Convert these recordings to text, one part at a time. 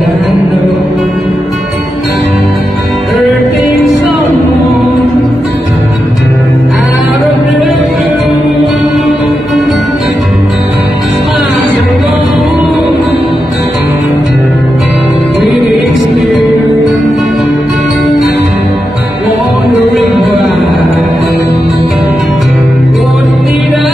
Shananda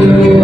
you.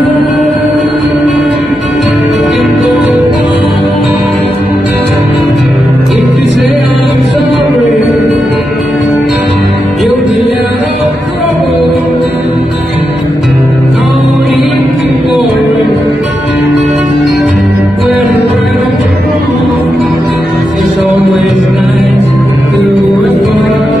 tonight, the world.